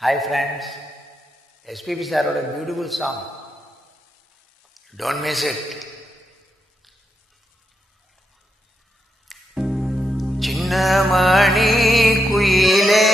Hi friends, SPP சாரோட beautiful song don't miss it சின்ன மணி குயிலே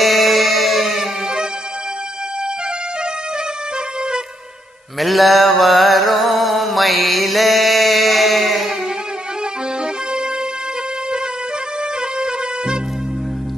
மெல்ல வரும் மயிலே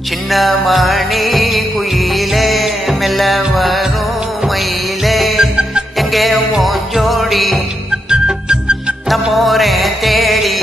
சின்ன ஓடி ஜோடி நான் போறேன் தேடி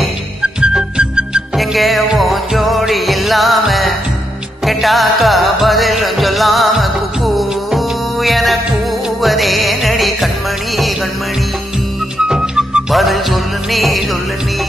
எங்கே உன் ஜோடி இல்லாம கேட்டாக்கா பதிலும் சொல்லாம குக்கூ என கூவதே நடி கண்மணி கண்மணி. பதில் சொல்லு நீ சொல்லு நீ.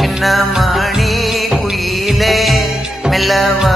சின்ன மணி குயிலே மெல்லவா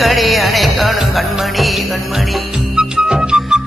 அடிக்கடி அணைக்கணும் கண்மணி கண்மணி.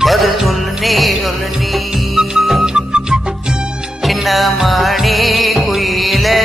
பதில் சொல்லு நீ சொல்லு நீ சின்ன மணி குயிலே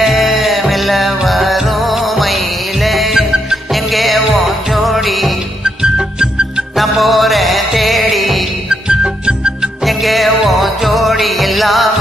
மெல்ல வரும் மயில. எங்கே ஓன் ஜோடி? நான் போறேன் தேடி. எங்கே ஓன் ஜோடி இல்லாம?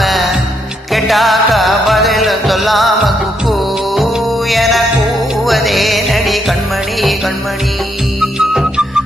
கேட்டாக்கா பதில் சொல்லாம குக்கூ கூவதே நடி கண்மணி கண்மணி.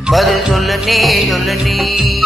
பதில் சொல்லு நீ சொல்லு நீ.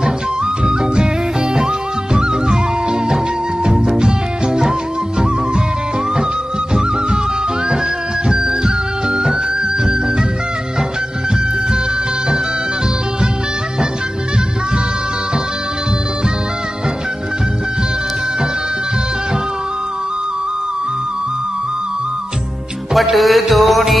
பட்டு தோணி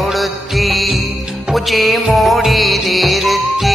உடுத்தி உச்சி மூடி திருத்தி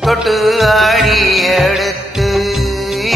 தொட்டு ஆடி எடுத்து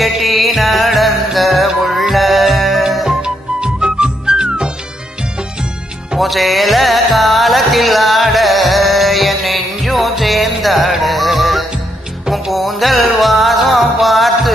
எட்டி நடந்த உள்ள. சேல காலத்தில் ஆட என் நெஞ்சும் சேர்ந்தாட. உன் கூந்தல் வாசம் பார்த்து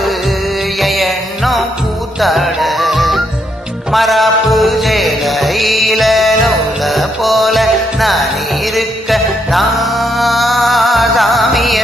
இருக்க நான்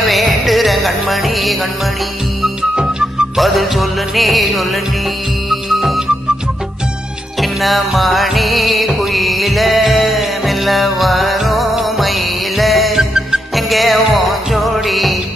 வேண்டுற கண்மணி கண்மணி பதில் சொல்லு நீ சொல்லு நீ. சின்ன மணி குயில மெல்ல வரும் மயில எங்கே உன் ஜோடி?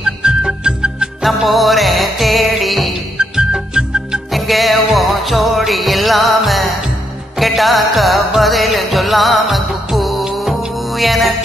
நான் போறேன் தேடி. எங்கே உன் ஜோடி இல்லாம? கேட்டாக்க பதில் சொல்லாம குக்கூ என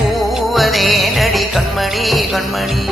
கூவதே நடி கண்மணி கண்மணி.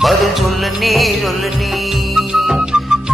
பதில் சொல்லு நீ சொல்லு நீ.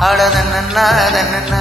அடதன்னா தன்னா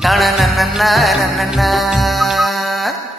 தன நன்னா நன்னா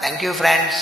தேங்க்யூ ஃப்ரெண்ட்ஸ்